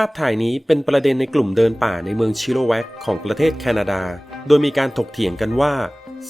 ภาพถ่ายนี้เป็นประเด็นในกลุ่มเดินป่าในเมืองชิโรแวกของประเทศแคนาดา โดยมีการถกเถียงกันว่า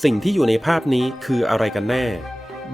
สิ่งที่อยู่ในภาพนี้คืออะไรกันแน่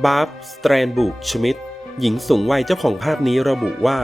บาร์บสแตรนบุกชมิดหญิงสูงวัยเจ้าของภาพนี้ระบุว่า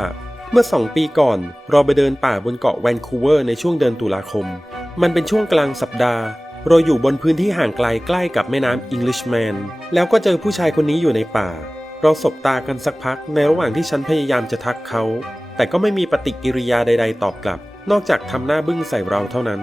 เมื่อสองปีก่อน เราไปเดินป่าบนเกาะแวนคูเวอร์ในช่วงเดือนตุลาคม มันเป็นช่วงกลางสัปดาห์ เราอยู่บนพื้นที่ห่างไกลใกล้กับแม่น้ำอิงลิชแมนแล้วก็เจอผู้ชายคนนี้อยู่ในป่า เราสบตากันสักพักในระหว่างที่ฉันพยายามจะทักเขา แต่ก็ไม่มีปฏิกิริยาใด ๆ ตอบกลับ นอกจากทำหน้าบึ้งใส่เราเท่านั้น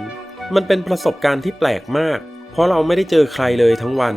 มันเป็นประสบการณ์ที่แปลกมาก เพราะเราไม่ได้เจอใครเลยทั้งวัน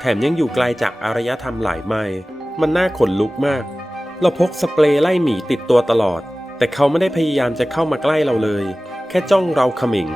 แถมยังอยู่ไกลจากอารยธรรมหลายไมล์มันน่าขนลุกมาก เราพกสเปรย์ไล่หมีติดตัวตลอด แต่เขาไม่ได้พยายามจะเข้ามาใกล้เราเลย แค่จ้องเราขมิง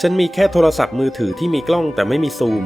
ฉันมีแค่โทรศัพท์มือถือที่มีกล้องแต่ไม่มีซูม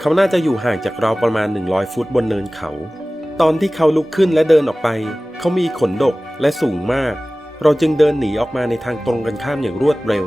เขาน่าจะอยู่ห่างจากเราประมาณ 100 ฟุตบนเนินเขา ตอนที่เขาลุกขึ้นและเดินออกไป เขามีขนดกและสูงมาก เราจึงเดินหนีออกมาในทางตรงกันข้ามอย่างรวดเร็ว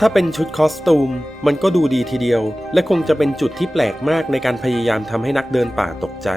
ถ้าเป็นชุดคอสตูม มันก็ดูดีทีเดียว และคงจะเป็นจุดที่แปลกมากในการพยายามทำให้นักเดินป่าตกใจ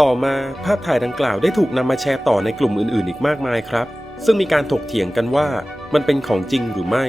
ต่อมาภาพถ่ายดังกล่าวได้ถูกนำมาแชร์ต่อในกลุ่มอื่นๆ อีกมากมายครับ ซึ่งมีการถกเถียงกันว่ามันเป็นของจริงหรือไม่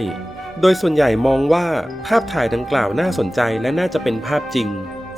โดยส่วนใหญ่มองว่าภาพถ่ายดังกล่าวน่าสนใจและน่าจะเป็นภาพจริง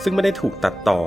ซึ่งไม่ได้ถูกตัดต่อ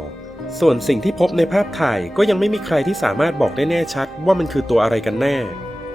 ส่วนสิ่งที่พบในภาพถ่ายก็ยังไม่มีใครที่สามารถบอกได้แน่ชัดว่ามันคือตัวอะไรกันแน่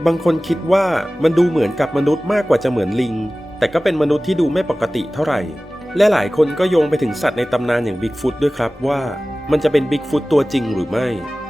บางคนคิดว่ามันดูเหมือนกับมนุษย์มากกว่าจะเหมือนลิง แต่ก็เป็นมนุษย์ที่ดูไม่ปกติเท่าไหร่ และหลายคนก็โยงไปถึงสัตว์ในตำนานอย่างบิ๊กฟุตด้วยครับว่า มันจะเป็นบิ๊กฟุตตัวจริงหรือไม่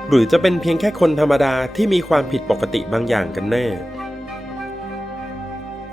หรือจะเป็นเพียงแค่คนธรรมดาที่มีความผิดปกติบางอย่างกันแน่